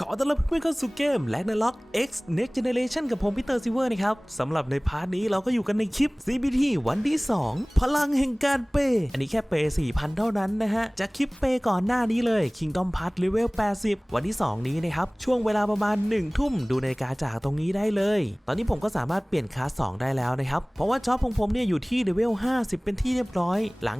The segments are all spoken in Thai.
ขอต้อนรับเพื่อนเข้าสู่เกม l a g n a r o k X Next Generation กับผมพีเตอร์ซิเวอร์นะครับสำหรับในพาร์ทนี้เราก็อยู่กันในคลิป CBT วันที่ 2 พลังแห่งการเปย์อันนี้แค่เปย์4,000 เท่านั้นนะฮะ จากคลิปเปย์ก่อนหน้านี้เลย Kingdom Pass Level 80 วันที่ 2 นี้นะครับ ช่วงเวลาประมาณ 1 ทุ่มดูนาฬิกาจากตรงนี้ได้เลย ตอนนี้ผมก็สามารถเปลี่ยนคลาส 2 ได้แล้วนะครับ เพราะว่าจ็อบของผมเนี่ยอยู่ที่เลเวล50 เป็นที่เรียบร้อย หลัง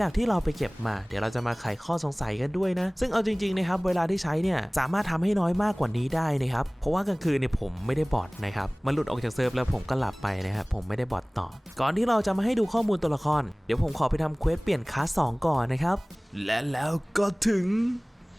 จากที่เราไปเก็บมา เดี๋ยวเราจะมาไขข้อสงสัยกันด้วยนะซึ่งเอาจริงๆนะครับเวลาที่ใช้เนี่ยสามารถทำให้น้อยมากกว่านี้ได้นะครับ เพราะว่ากลางคืนเนี่ยผมไม่ได้บอทนะครับ มันหลุดออกจากเซิร์ฟแล้วผมก็หลับไปนะครับ ผมไม่ได้บอทต่อ ก่อนที่เราจะมาให้ดูข้อมูลตัวละคร เดี๋ยวผมขอไปทำเควสเปลี่ยนคลาส2ก่อนนะครับ และแล้วก็ถึง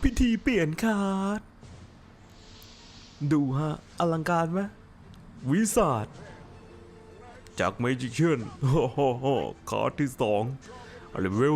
พิธีเปลี่ยนคาร์ดดูฮะ อลังการไหมวิสาดจากเมจิเชียนโอ้โหโหคาร์ที่2เลเวล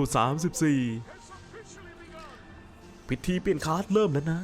34พิธีเปลี่ยนคาร์ดเริ่มแล้วนะ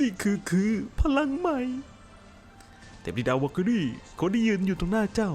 นี่คือคือพลังใหม่เต็มที่ดาววักกรี่คนที่ยืนอยู่ตรงหน้าเจ้า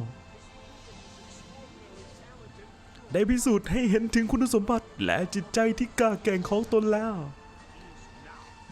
ได้พิสูจน์ให้เห็นถึงคุณสมบัติและจิตใจที่กล้าแกร่งของตนแล้ว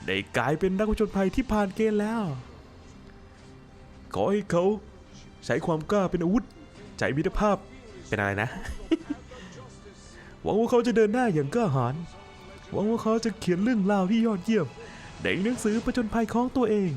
ได้กลายเป็นนักผจญภัยที่ผ่านเกณฑ์แล้ว ขอให้เขาใช้ความกล้าเป็นอาวุธใจมิตรภาพเป็นอะไรนะ หวังว่าเขาจะเดินหน้าอย่างกล้าหาญหวังว่าเขาจะเขียนเรื่องราวที่ยอดเยี่ยม ในหนังสือประจนภัยของตัวเอง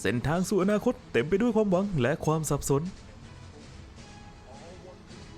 เส้นทางสู่อนาคตเต็มไปด้วยความหวังและความสับสน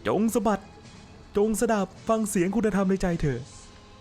จงสะบัด จงสดับฟังเสียงคุณธรรมในใจเธอ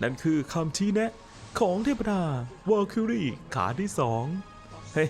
นั่นคือคำชี้แนะของเทพดาวอลคิวรีขาที่สองเฮ้ย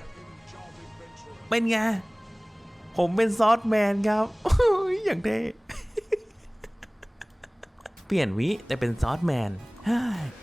เป็นไง ผมเป็นซอสแมนครับ อย่างเท่ เปลี่ยนวิแต่เป็นซอสแมน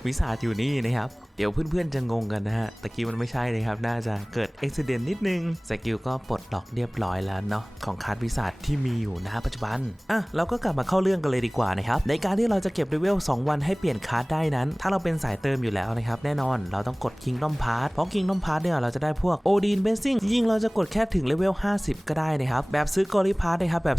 วิสาอยู่นี่นะครับ เดี๋ยวเพื่อนๆจะงงกันนะฮะตะกี้มันไม่ใช่นะครับ น่าจะเกิดอุบิเหตุนิดนึงสกิลก็ปลดล็อกเรียบร้อยแล้วเนาะของคาร์ดวิสาที่มีอยู่นะฮะปัจจุบันอะเราก็กลับมาเข้าเรื่องกันเลยดีกว่านะครับในการที่เราจะเก็บเลเวล2วันให้เปลี่ยนคาร์ดได้นั้น ถ้าเราเป็นสายเติมอยู่แล้วนะครับแน่นอนเราต้องกด Kingdom Pass เพราะ Kingdom Pass เนี่ยเราจะได้พวก Odin b a s i n g จริงเราจะกดแค่ถึงเลเวล50 ก็ได้นะครับแบบซื้อ g o r i Pass นะครับแบบ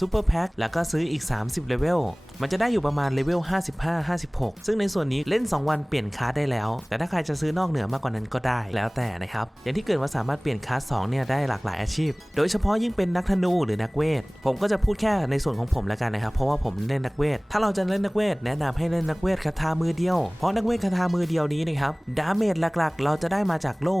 Super Pack แล้วก็ซื้ออีก 30เลเวล มันจะได้อยู่ประมาณเลเวล 55 56 ซึ่งในส่วนนี้เล่น 2 วันเปลี่ยนคาร์ดได้แล้ว แต่ถ้าใครจะซื้อนอกเหนือมากกว่านั้นก็ได้แล้วแต่นะครับ อย่างที่เกิดว่าสามารถเปลี่ยนคาร์ด2เนี่ยได้หลากหลายอาชีพ โดยเฉพาะยิ่งเป็นนักธนูหรือนักเวท ผมก็จะพูดแค่ในส่วนของผมแล้วกันนะครับ เพราะว่าผมเล่นนักเวท ถ้าเราจะเล่นนักเวทแนะนำให้เล่นนักเวทคาถามือเดียว เพราะนักเวทคาถามือเดียวนี้นะครับ ดาเมจหลักๆ เราจะได้มาจากโล่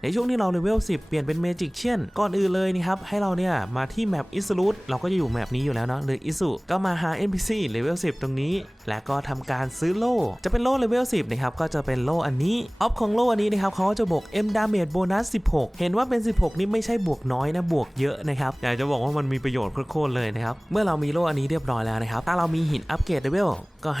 ในช่วงที่เราเลเวล10 เปลี่ยนเป็นเมจิกเชียนก่อนอื่นเลยนะครับ ให้เราเนี่ย มาที่แมปอิส u ูดเราก็จะอยู่แมปนี้อยู่แล้วเนาะหรืออิสุก็มาหา NPC เลเวล10 ตรงนี้ และก็ทำการซื้อโล่ จะเป็นโล่เลเวล10 นะครับ ก็จะเป็นโล่อันนี้ ออฟของโล่อันนี้นะครับเขาก็จะบวก M Damage โบนัส16 เห็นว่าเป็น 16 นี่ไม่ใช่บวกน้อยนะ บวกเยอะนะครับ อยากจะบอกว่ามันมีประโยชน์โคตรเลยนะครับ เมื่อเรามีโล่อันนี้เรียบร้อยแล้วนะครับ ถ้าเรามีหินอัปเกรดเลเวลก็ใ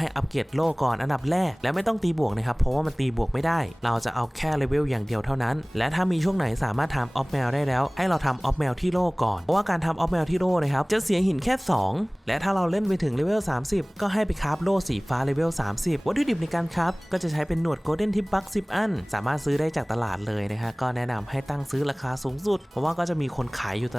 ห้อัปเกรดโล่ก่อนอันดับแรก และไม่ต้องตีบวกนะครับ เพราะว่ามันตีบวกไม่ได้ เราจะเอาแค่เลเวลอย่างเดียวเท่านั้น และถ้ามีช่วงไหนสามารถทำออฟแมวได้แล้ว ให้เราทำออฟแมวที่โล่ก่อน เพราะว่าการทำออฟแมวที่โล่นะครับ จะเสียหินแค่ 2 และถ้าเราเล่นไปถึงเลเวล30 ก็ให้ไปคราฟโล่สีฟ้าเลเวล30 วัตถุดิบในการคราฟก็จะใช้เป็นหนวดโกลเด้นทิปบัก10 อัน สามารถซื้อได้จากตลาดเลยนะฮะก็แนะนำให้ตั้งซื้อราคาสูงสุด เพราะว่าก็จะมีคนขายอยู่ต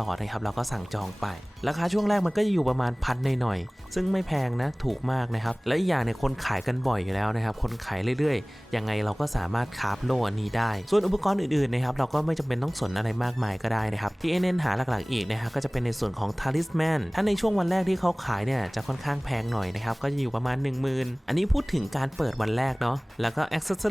ลอดนะครับเราก็สั่งจองไป ราคาช่วงแรกมันก็จะอยู่ประมาณพันหน่อยๆซึ่งไม่แพงนะถูกมากนะครับและอีกอย่างเนี่ยคนขายกันบ่อยอยู่แล้วนะครับ คนขายเรื่อยๆ ยังไงเราก็สามารถคาฟโลอันนี้ได้ ส่วนอุปกรณ์อื่นๆนะครับเราก็ไม่จำเป็นต้องสนอะไรมากมายก็ได้นะครับที่เน้นหาหลักๆอีกนะครับก็จะเป็นในส่วนของทาริสแมนถ้าในช่วงวันแรกที่เขาขายเนี่ยจะค่อนข้างแพงหน่อยนะครับก็จะอยู่ประมาณ 10,000 อันนี้พูดถึงการเปิดวันแรกเนาะแล้วก็อ็อกเซอ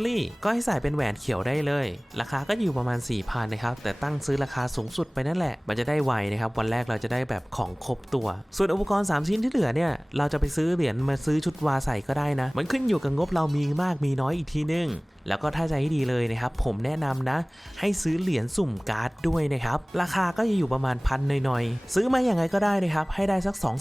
รี่ก็ให้ใส่เป็นแหวนเขียวได้เลย ราคาก็อยู่ประมาณ 4,000นะครับแต่ตั้งซื้อราคาสูงสุดไปนั่นแหละ มันจะได้ไวนะครับวันแรกเราจะได้แบบของครบตัว ส่วนอุปกรณ์ 3 ชิ้นที่เหลือเนี่ยเราจะไปซื้อเหรียญมาซื้อชุดวาใส่ก็ได้นะ มันขึ้นอยู่กับงบเรามีมากมีน้อยอีกทีนึง แล้วก็ถ้าใจให้ดีเลยนะครับ ผมแนะนำนะ ให้ซื้อเหรียญสุ่มการ์ดด้วยนะครับ ราคาก็จะอยู่ประมาณพันหน่อยๆ ซื้อมาอย่างไงก็ได้นะครับ ให้ได้สัก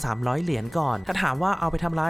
2-300 เหรียญก่อน ถ้าถามว่าเอาไปทำอะไร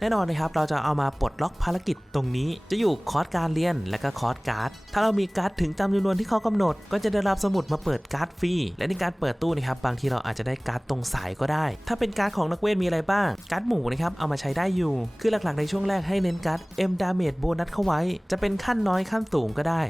แน่นอนนะครับเราจะเอามาปลดล็อกภารกิจตรงนี้ จะอยู่คอร์สการเรียนและก็คอร์สการ์ด ถ้าเรามีการ์ดถึงจำนวนที่เขากำหนด ก็จะได้รับสมุดมาเปิดการ์ดฟรี และในการเปิดตู้นะครับบางทีเราอาจจะได้การ์ดตรงสายก็ได้ ถ้าเป็นการ์ดของนักเวทมีอะไรบ้าง การ์ดหมูนะครับเอามาใช้ได้อยู่ คือหลักๆในช่วงแรกให้เน้นการ์ด M Damage โบนัสเข้าไว้ จะเป็นขั้นน้อยขั้นสูงก็ได้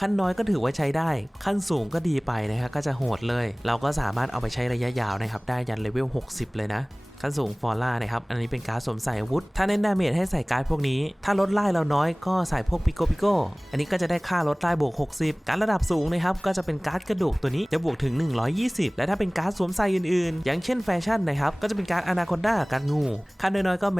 ขั้นน้อยก็ถือว่าใช้ได้ ขั้นสูงก็ดีไปนะครับก็จะโหดเลย เราก็สามารถเอาไปใช้ระยะยาวนะครับ ได้ยันเลเวล 60 เลยนะ ขั้นสูงฟอร่านะครับ อันนี้เป็นการดสวมใส่อาวุธ ถ้าเน้นดาเมจให้ใส่การ์ดพวกนี้ ถ้าลดไล่เราน้อยก็ใส่พวกปิโกปิโกอันนี้ก็จะได้ค่าลดไล่บวก 60 การดระดับสูงนะครับก็จะเป็นการ์ดกระดูกตัวนี้จะบวกถึง 120 และถ้าเป็นการ์ดสวมใส่อื่นๆ อย่างเช่นแฟชั่นนะครับก็จะเป็นการ์ดอนาคอนดาการดงูขั้นน้อยๆก็แม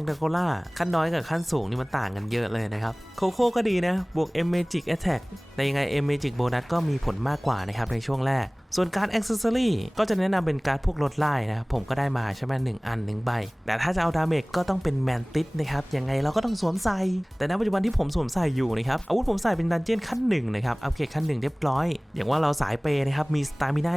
งดาโกล่าขั้นน้อยกับขั้นสูงนี่มันต่างกันเยอะเลยนะครับโคโค่ก็ดีนะบวก M Magic Attack แต่ยังไง M Magic Bonus ก็มีผลมากกว่านะครับในช่วงแรก ส่วนการ์ด Accessory ก็จะแนะนำเป็นการ์ดพวกลดไล่นะครับผมก็ได้มาใช่ไหมหนึ่งอันหนึ่งใบ แต่ถ้าจะเอาดาเมจก็ต้องเป็นแมนติสนะครับยังไงเราก็ต้องสวมใส่ แต่ณปัจจุบันที่ผมสวมใส่อยู่นะครับอาวุธผมใส่เป็นดันเจียนขั้นหนึ่งนะครับอัปเกรดขั้นหนึ่งเรียบร้อย อย่างว่าเราสายเปย์นะครับมีสตามิน่า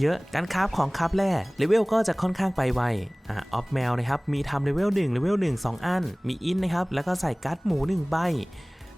เยอะการคราฟของคราฟแร่เลเวลก็จะค่อนข้างไปไวอ่าออฟแมวนะครับมีทำเลเวล1เลเวล1 2อัน มีอินนะครับแล้วก็ใส่การ์ดหมู1ใบ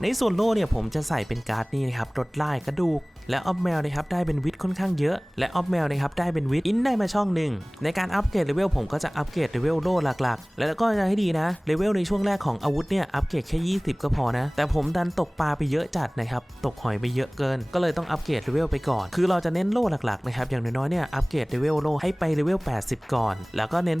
ในส่วนโล่เนี่ยผมจะใส่เป็นการ์ดนี่นะครับรถไล่กระดูก และออฟแมวนะครับได้เป็นวิทค่อนข้างเยอะ และออฟแมวนะครับได้เป็นวิทอินได้มาช่องหนึ่งในการอัปเกรดเลเวลผมก็จะอัปเกรดเลเวลโล่หลักๆ แล้วก็จะให้ดีนะเลเวลในช่วงแรกของอาวุธเนี่ยอัปเกรดแค่ 20 ก็พอนะ แต่ผมดันตกปลาไปเยอะจัดนะครับตกหอยไปเยอะเกิน ก็เลยต้องอัปเกรดเลเวลไปก่อน คือเราจะเน้นโล่หลักๆนะครับอย่างน้อยๆเนี่ยอัปเกรดเลเวลโล่ให้ไปเลเวล 80 ก่อน แล้วก็เน้น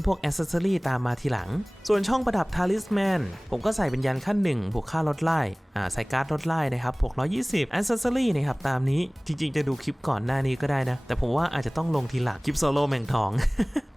พวกแอ c เซสซอรี่ตามมาทีหลัง ส่วนช่องประดับทาริสแมนผมก็ใส่เป็นยันขั้นหนึ่งบวกค่าลดไล่อ่าใส่การ์ดลดไล่นะครับบวก120 a อ c เซสซอรี่นะครับตามนี้จริงๆ จะดูคลิปก่อนหน้านี้ก็ได้นะ แต่ผมว่าอาจจะต้องลงทีหลังคลิปโซโล่แมงทอง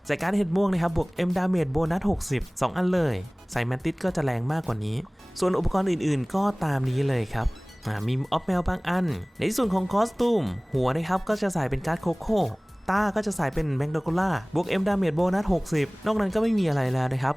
ใส่การ์ดเห็ดม่วงนะครับ บวก M ดาเมจโบนัส 60 2 อันเลย ใส่แมนติสก็จะแรงมากกว่านี้ ส่วนอุปกรณ์อื่นๆ ก็ตามนี้เลยครับอ่ามีออฟแมวบางอัน ในส่วนของคอสตูม หัวนะครับก็จะใส่เป็นการ์ดโคโค่ตาก็จะใส่เป็นแมงดาโกล่าบวก M ดาเมจโบนัส 60 นอกนั้นก็ไม่มีอะไรแล้วนะครับ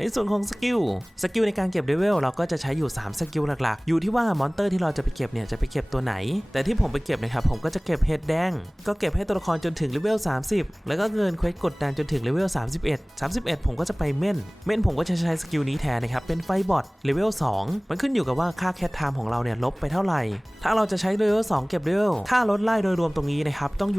ในส่วนของสกิลสกิลในการเก็บเลเวลเราก็จะใช้อยู่ 3 สกิลหลักๆ อยู่ที่ว่ามอนเตอร์ที่เราจะไปเก็บเนี่ยจะไปเก็บตัวไหน แต่ที่ผมไปเก็บนะครับผมก็จะเก็บเฮดแดง ก็เก็บให้ตัวละครจนถึงเลเวล30 แล้วก็เงินเควสกดดันจนถึงเลเวล31 31 ผมก็จะไปเม่น เม่นผมก็จะใช้สกิลนี้แทนนะครับเป็นไฟบอทเลเวล2มันขึ้นอยู่กับว่าค่าแคทไทม์ของเราเนี่ยลบไปเท่าไหร่ ถ้าเราจะใช้เลเวล2เก็บเลเวลค่าลดไล่โดยรวมตรงนี้นะครับต้องอ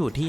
ยู่ที่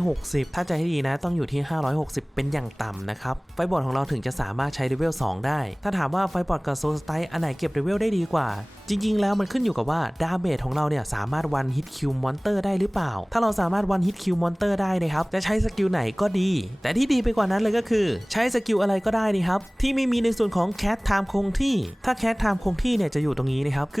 560 ถ้าจะให้ดีนะต้องอยู่ที่ 560 เป็นอย่างต่ำนะครับไฟบอทของเราถึงจะสามารถใช้เลเวล2 ได้ ถ้าถามว่าไฟบอทกับโซสไตอันไหนเก็บเลเวลได้ดีกว่า จริง ๆ แล้วมันขึ้นอยู่กับว่าดาเมจของเราเนี่ยสามารถวันฮิตคิวมอนเตอร์ได้หรือเปล่า ถ้าเราสามารถวันฮิตคิวมอนเตอร์ได้นะครับ จะใช้สกิลไหนก็ดี แต่ที่ดีไปกว่านั้นเลยก็คือ ใช้สกิลอะไรก็ได้นี่ครับ ที่ไม่มีในส่วนของแคทไทม์คงที่ ถ้าแคทไทม์คงที่เนี่ยจะอยู่ตรงนี้นะครับ คื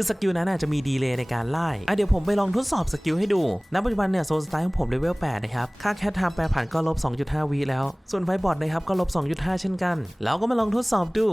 อสกิลนั้นอาจจะมีดีเลย์ในการไล่อะเดี๋ยวผมไปลองทดสอบสกิลให้ดู ณ ปัจจุบันเนี่ยโซนสไตล์ของผมเลเวล8นะครับ ค่าแคทไทม์แปรผันก็ลบ 2.5วิแล้ว ส่วนไฟบอร์ดนะครับก็ลบ 2.5 เช่นกัน แล้วก็มาลองทดสอบดู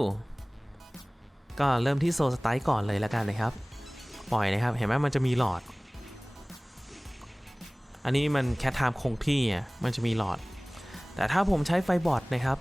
ก็เริ่มที่โซสไตล์ก่อนเลยแล้วกันนะครับ ปล่อยนะครับ เห็นไหมมันจะมีหลอด อันนี้มันแคทไทม์คงที่อะมันจะมีหลอด แต่ถ้าผมใช้ไฟบอร์ดนะครับ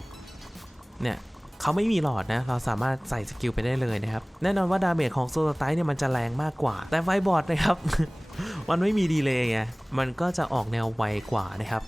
เนี่ยเขาไม่มีหลอดนะ เราสามารถใส่สกิลไปได้เลยนะครับ แน่นอนว่าดาเมจของโซลไตเนี่ยมันจะแรงมากกว่า แต่ไฟบอร์ดนะครับ มันไม่มีดีเลย์ไง มันก็จะออกแนวไวกว่านะครับ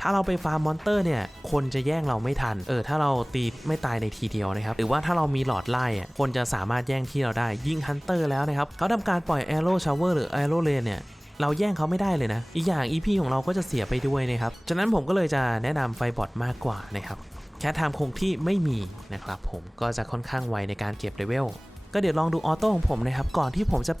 ถ้าเราไปฟาร์มมอนเตอร์เนี่ย คนจะแย่งเราไม่ทัน เออ ถ้าเราตีไม่ตายในทีเดียวนะครับ หรือว่าถ้าเรามีหลอดไล่คนจะสามารถแย่งที่เราได้ ยิงฮันเตอร์แล้วนะครับ เขาทำการปล่อยแอโร่ชาวเวอร์หรือแอโร่เลนเนี่ยเราแย่งเขาไม่ได้เลยนะ อีกอย่าง EP ของเราก็จะเสียไปด้วยนะครับ ฉะนั้นผมก็เลยจะแนะนำไฟบอทมากกว่านะครับ แค่ไทม์คงที่ไม่มีนะครับผมก็จะค่อนข้างไวในการเก็บเลเวล ก็เดี๋ยวลองดูออโต้ของผมนะครับ ก่อนที่ผมจะเ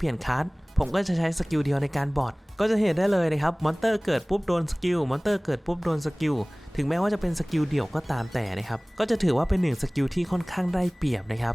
ปลี่ยนคัสผมก็จะใช้สกิลเดียวในการบอท ก็จะเห็นได้เลยนะครับมอนเตอร์เกิดปุ๊บโดนสกิลมอนเตอร์เกิดปุ๊บโดนสกิลถึงแม้ว่าจะเป็นสกิลเดี่ยวก็ตามแต่นะครับก็จะถือว่าเป็นหนึ่งสกิลที่ค่อนข้างได้เปรียบนะครับ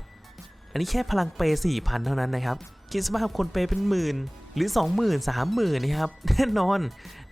อันนี้แค่พลังเปย์สี่พันเท่านั้นนะครับคิดสภาพคนเปย์เป็นหมื่น หรือ 20,000 30,000นะครับแน่นอน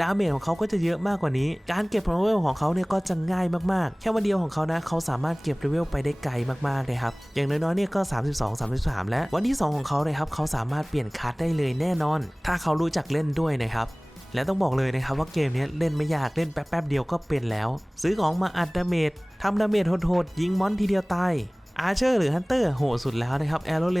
ดาเมจของเขาก็จะเยอะมากกว่านี้ การเก็บเลเวลของเขาเนี่ยก็จะง่ายมากๆ แค่วันเดียวของเขานะเขาสามารถเก็บเลเวลไปได้ไกลมากๆเลยครับอย่างน้อยๆเนี่ยก็ 32 33 และวันที่ 2 ของเขาเลยครับเขาสามารถเปลี่ยนคัสได้เลยแน่นอน ถ้าเขารู้จักเล่นด้วยนะครับและต้องบอกเลยนะครับว่าเกมนี้เล่นไม่ยากเล่นแป๊บๆเดียวก็เป็นแล้ว ซื้อของมาอัดดาเมจทำดาเมจโหดๆยิงมอนทีเดียวตายอาร์เชอร์หรือฮันเตอร์โหดสุดแล้วนะครับแอโรเล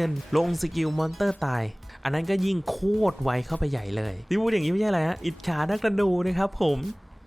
นลงสกิลมอนเตอร์ตาย อันนั้นก็ยิ่งโคตรไวเข้าไปใหญ่เลยที่พูดอย่างนี้ไม่ใช่อะไรฮะอิจฉานักกระดูนะครับผม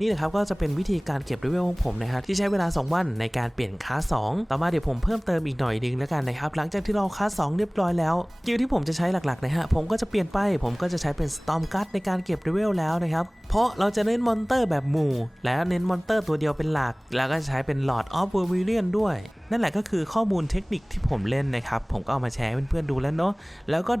นี่แหละครับก็จะเป็นวิธีการเก็บเลเวลของผมนะครับที่ใช้เวลา 2 วันในการเปลี่ยนคลาส2ต่อมาเดี๋ยวผมเพิ่มเติมอีกหน่อยนึงแล้วกันนะครับหลังจากที่เราคลาส2เรียบร้อยแล้วกิลที่ผมจะใช้หลักๆนะฮะผมก็จะเปลี่ยนไปผมก็จะใช้เป็นสตอมกั t ในการเก็บเลเวลแล้วนะครับเพราะเราจะเน้นมอนเตอร์แบบหมู่ แล้วเน้นมอนเตอร์ตัวเดียวเป็นหลัก แล้วก็จะใช้เป็น Lord of v e r m i l i o n ด้วย นั่นแหละก็คือข้อมูลเทคนิคที่ผมเล่นนะครับ ผมก็เอามาแชร์ให้เพื่อนๆดูแล้วเนาะแล้วก็เ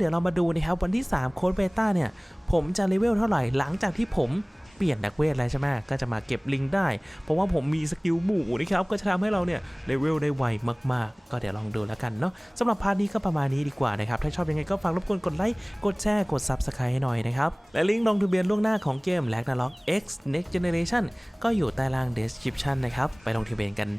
ดี๋ยวเรามาดูนะครับวันที่ 3 โค้ดเบต้าเนี่ย ผมจะเลเวลเท่าไหร่หลังจากที่ผม เปลี่ยนนักเวทแล้วใช่ไหมก็จะมาเก็บลิงได้ เพราะว่าผมมีสกิลหมู่นะครับก็จะทำให้เราเนี่ยเลเวลได้ไวมากๆ ก็เดี๋ยวลองดูแล้วกันเนาะสำหรับพาร์ทนี้ก็ประมาณนี้ดีกว่านะครับ ถ้าชอบยังไงก็ฝากรบกวนกดไลค์กดแชร์กด Subscribe ให้หน่อยนะครับ และลิงก์ลงทะเบียนล่วงหน้าของเกม Ragnarok X Next Generation ก็อยู่ใต้ล่าง description นะครับไปลงทะเบียนกัน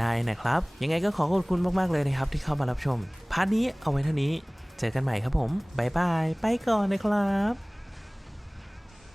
ได้นะครับยังไงก็ขอขอบคุณมากๆเลยนะครับที่เข้ามารับชมพาร์ทนี้เอาไว้เท่านี้ เจอกันใหม่ครับผมบายบายไปก่อนนะครับ